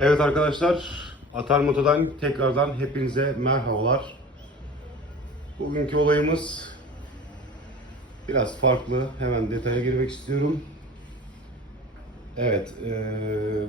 Evet arkadaşlar, Atar Moto'dan tekrardan hepinize merhabalar. Bugünkü olayımız biraz farklı. Hemen detaya girmek istiyorum. Evet, eee,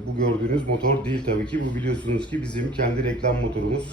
bu gördüğünüz motor değil tabii ki. Bu biliyorsunuz ki bizim kendi reklam motorumuz.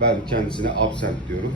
Ben kendisine Absent diyorum.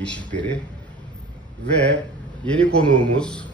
Yeşil Peri. Ve yeni konuğumuz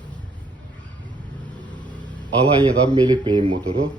Alanya'dan Melih Bey'in motoru.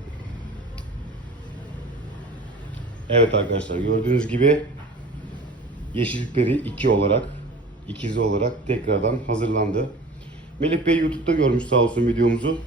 Evet arkadaşlar gördüğünüz gibi Yeşil Peri 2 olarak ikizi olarak tekrardan hazırlandı. Melih Bey YouTube'da görmüş sağ olsun videomuzu.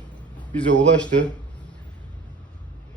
Bize ulaştı.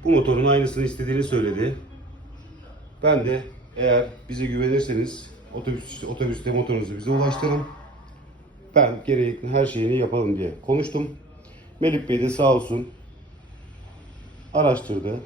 Bu motorun aynısını istediğini söyledi. Ben de eğer bize güvenirseniz otobüs otobüste motorunuzu bize ulaştırın. Ben gerekli her şeyini yapalım diye konuştum. Melih Bey de sağ olsun araştırdı.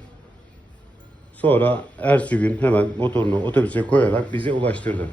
Sonra ertesi gün hemen motorunu otobüse koyarak bize ulaştırdı.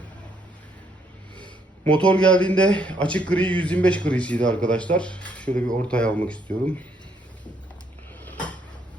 Motor geldiğinde açık gri 125 grisiydi arkadaşlar. Şöyle bir ortaya almak istiyorum.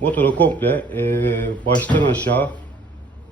Motora komple eee, baştan aşağı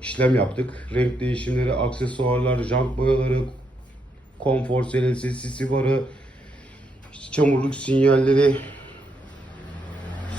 işlem yaptık. Renk değişimleri, aksesuarlar, jant boyaları, konfor selesi, sisi barı, işte çamurluk sinyalleri,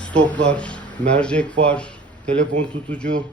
stoplar, mercek far, telefon tutucu,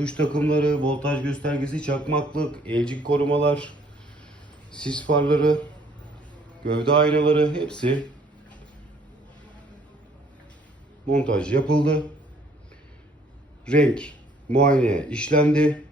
tuş takımları, voltaj göstergesi, çakmaklık, elcik korumalar, sis farları, gövde aynaları hepsi montaj yapıldı. Renk muayene işlendi.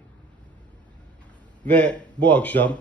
Ve bu akşam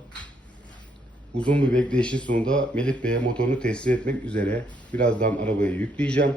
uzun bir bekleyişin sonunda Melih Bey'e motorunu teslim etmek üzere birazdan arabayı yükleyeceğim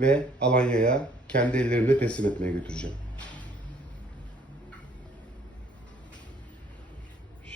ve Alanya'ya kendi ellerimle teslim etmeye götüreceğim.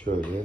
Şöyle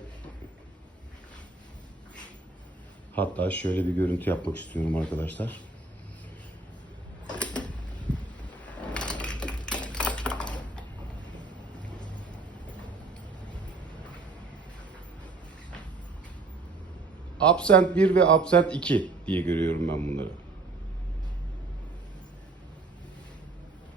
hatta şöyle bir görüntü yapmak istiyorum arkadaşlar. Absent 1 ve Absent 2 diye görüyorum ben bunları.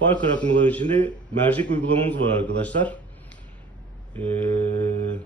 Far karartmaları için de mercek uygulamamız var arkadaşlar. Ee,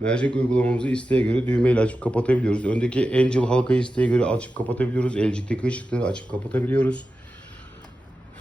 mercek uygulamamızı isteğe göre düğmeyle açıp kapatabiliyoruz. Öndeki Angel halkayı isteğe göre açıp kapatabiliyoruz. LG'deki ışıkları açıp kapatabiliyoruz.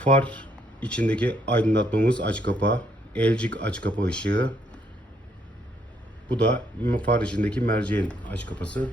Far içindeki aydınlatmamız aç kapa. Elcik aç kapa ışığı. Bu da far içindeki merceğin aç kapası.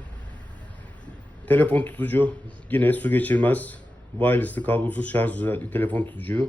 Telefon tutucu yine su geçirmez. Wireless'lı kablosuz şarj özellikli telefon tutucuyu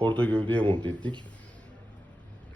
orta gövdeye monte ettik.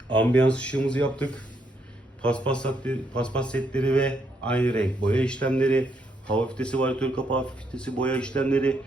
Ambiyans ışığımızı yaptık. Paspas, paspas setleri ve aynı renk boya işlemleri. Hava filtresi, varyatör kapağı filtresi, boya işlemleri.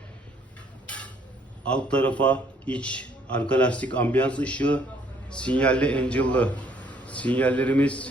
Alt tarafa iç arka lastik ambiyans ışığı, sinyalli angel'lı sinyallerimiz.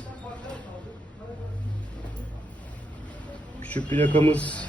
Küçük plakamız,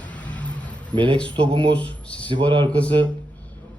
melek stopumuz, sisi bar arkası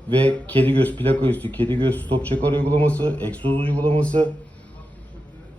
ve kedi göz plaka üstü, kedi göz stop çakar uygulaması, egzoz uygulaması.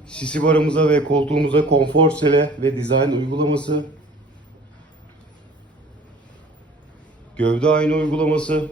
Sisi barımıza ve koltuğumuza konfor sele ve dizayn uygulaması. Gövde ayna uygulaması.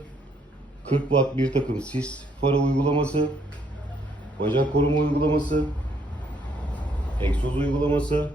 40 watt bir takım sis farı uygulaması, bacak koruma uygulaması, egzoz uygulaması.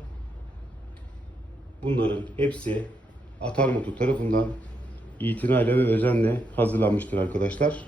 Bunların hepsi Atar Moto tarafından itinayla ve özenle hazırlanmıştır arkadaşlar.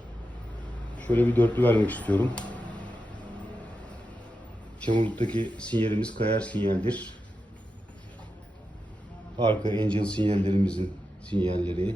Şöyle bir dörtlü vermek istiyorum. Çamurluktaki sinyalimiz kayar sinyaldir. Arka Angel sinyallerimizin sinyalleri.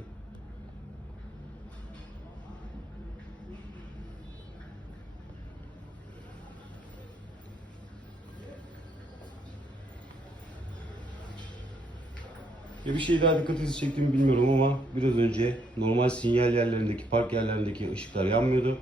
Ya bir şey daha dikkatinizi çektiğimi bilmiyorum ama biraz önce normal sinyal yerlerindeki, park yerlerindeki ışıklar yanmıyordu.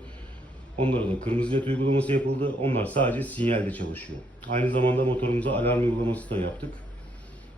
Onlara da kırmızı led uygulaması yapıldı. Onlar sadece sinyalde çalışıyor. Aynı zamanda motorumuza alarm uygulaması da yaptık.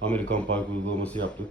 Amerikan Park uygulaması yaptık.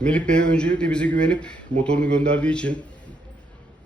Melih Bey'e öncelikle bize güvenip motorunu gönderdiği için,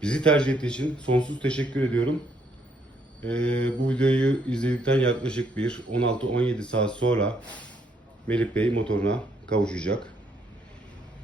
bizi tercih ettiği için sonsuz teşekkür ediyorum. Ee, bu videoyu izledikten yaklaşık bir 16-17 saat sonra Melih Bey motoruna kavuşacak.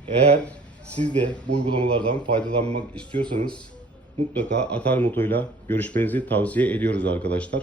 Eğer siz de bu uygulamalardan faydalanmak istiyorsanız mutlaka Atar Moto'yla görüşmenizi tavsiye ediyoruz arkadaşlar.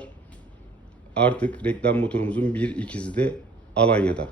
Artık reklam motorumuzun bir ikisi de Alanya'da.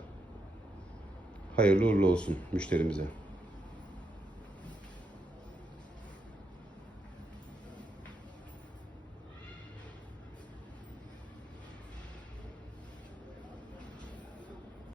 Hayırlı uğurlu olsun müşterimize.